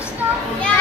stuff? Yeah.